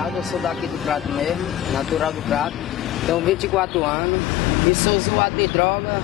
Reinaldo, eu sou daqui do Crato mesmo, natural do Crato. Tenho 24 anos e sou usuário de droga,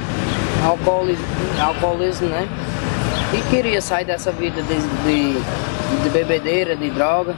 alcoolismo, alcoolismo, né? E queria sair dessa vida de, de, de bebedeira, de droga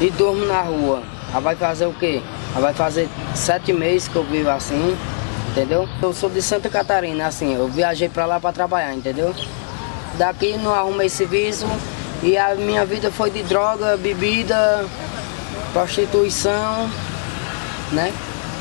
e durmo na rua. Aí vai fazer o quê? Aí vai fazer sete meses que eu vivo assim, entendeu? Eu sou de Santa Catarina, assim, eu viajei pra lá pra trabalhar, entendeu? Daqui não arrumei serviço e a minha vida foi de droga, bebida, prostituição, né?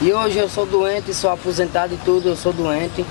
E hoje eu sou doente, sou aposentado e tudo, eu sou doente.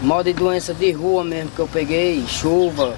Modo de doença de rua mesmo que eu peguei, chuva,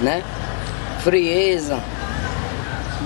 né? Frieza.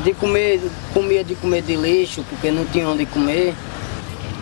De comer, comia de comer de lixo, porque não tinha onde comer.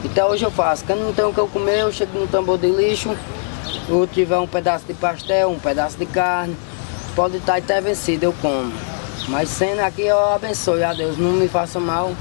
Então hoje eu faço, quando não tem o que eu comer, eu chego num tambor de lixo, ou tiver um pedaço de pastel, um pedaço de carne, pode estar até vencido, eu como. Mas sendo aqui, eu abençoe a Deus, não me faça mal,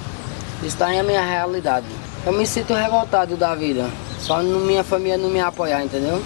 está em a minha realidade. Eu me sinto revoltado da vida, só minha família não me apoiar, entendeu?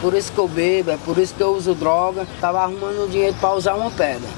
Por isso que eu bebo, é por isso que eu uso droga. Tava arrumando dinheiro para usar uma pedra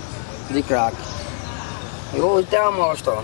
de crack. E hoje tem a amostra, ó.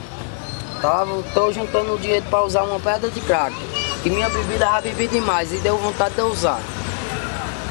Tava, tô juntando dinheiro para usar uma pedra de crack. Que minha bebida já bebi demais e deu vontade de usar.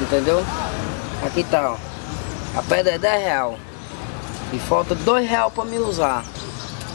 Entendeu? Aqui tá, ó. A pedra é 10 real. E falta 2 real para me usar.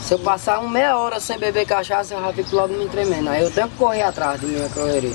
Se eu passar uma meia hora sem beber cachaça, eu já fico logo me tremendo. Aí eu tenho que correr atrás de minha correria.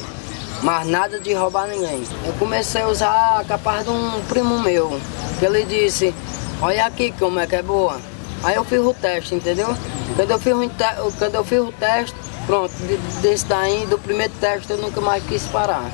Mas nada de roubar ninguém. Eu comecei a usar a capaz de um primo meu. Que ele disse, olha aqui como é que é boa. Aí eu fiz o teste, entendeu? Quando eu fiz o, quando eu fiz o teste, pronto, desse daí, do primeiro teste eu nunca mais quis parar.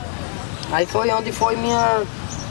Aí foi onde foi minha,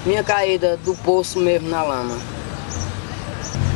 minha caída do poço mesmo na lama.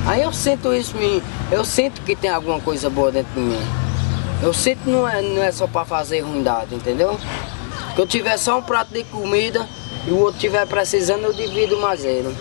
Aí eu sinto isso, eu sinto que tem alguma coisa boa dentro de mim. Eu sinto que não é, não é só para fazer ruindade, entendeu? Se eu tiver só um prato de comida e o outro tiver precisando, eu divido mais ele.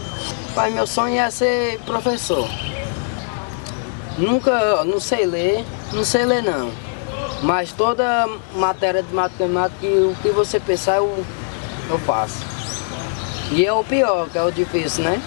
Mas meu sonho é ser professor. Nunca, não sei ler, não sei ler não. Mas toda matéria de matemática, o que você pensar, eu, eu faço. E é o pior, que é o difícil, né?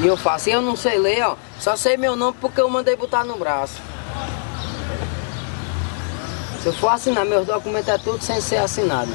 E eu faço. E eu não sei ler, ó. Só sei meu nome porque eu mandei botar no braço. Se eu for assinar, meus documentos é tudo sem ser assinado.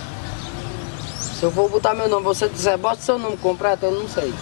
Se eu for botar meu nome, você disser, bota seu nome completo, eu não sei.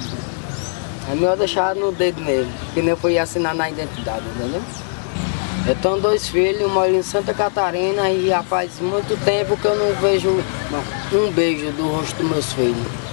É melhor deixar no dedo mesmo, que nem eu fui assinar na identidade, entendeu? Eu tenho dois filhos, moro em Santa Catarina e já faz muito tempo que eu não vejo um beijo do rosto dos meus filhos.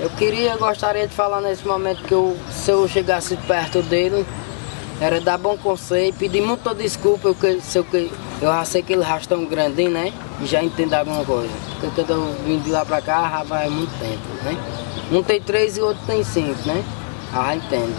Eu queria, gostaria de falar nesse momento que eu, se eu chegasse perto dele, era dar bom conselho, pedir muita desculpa, eu, se eu, eu já sei que ele já tão grandinho, né? E já entendo alguma coisa. Porque quando eu vim de lá pra cá, já vai muito tempo, né? Um tem três e outro tem cinco, né? Já entendo.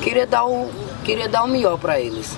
Queria dar o, queria dar o melhor para eles.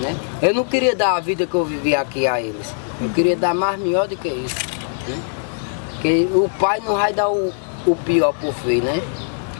Né? Eu não queria dar a vida que eu vivi aqui a eles. Eu queria dar mais melhor do que isso. Né? Porque o pai não vai dar o, o pior pro filho, né?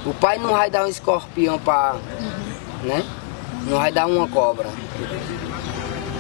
O pai não vai dar um escorpião para né? Não vai dar uma cobra.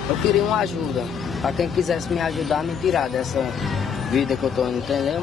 Eu queria uma ajuda. Para quem quisesse me ajudar me tirar dessa vida que eu tô, entendeu?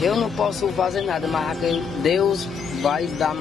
Eu não posso fazer nada, mas Deus vai dar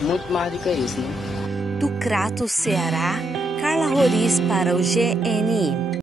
muito mais do que isso, né? Do Crato, Ceará, Carla Roriz para o GNI.